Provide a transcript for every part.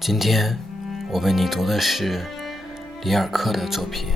今天我为你读的是里尔克的作品。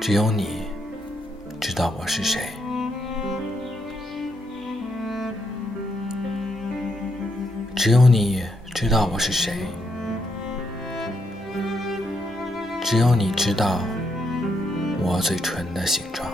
只有你知道我是谁，只有你知道我是谁，只有你知道我嘴唇的形状，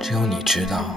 只有你知道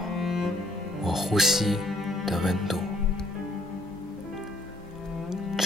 我呼吸的温度。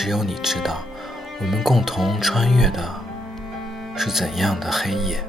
只有你知道，我们共同穿越的是怎样的黑夜。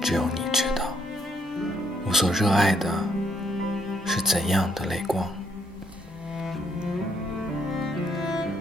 只有你知道，我所热爱的是怎样的泪光。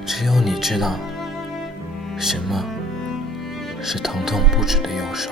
只有你知道，什么是疼痛不止的右手，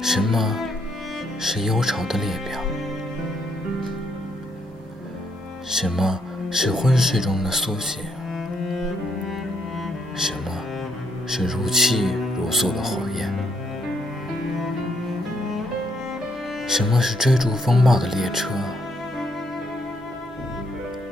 什么是忧愁的列表。什么是昏睡中的苏醒？什么是如泣如诉的火焰？什么是追逐风暴的列车？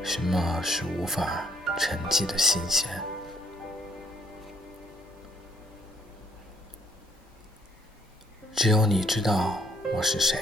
什么是无法沉寂的新鲜？只有你知道我是谁。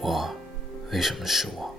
我。为什么是我？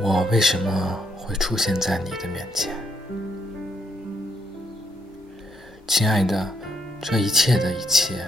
我为什么会出现在你的面前？亲爱的，这一切的一切，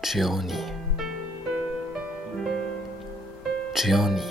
只有你，只有你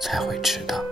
才会知道。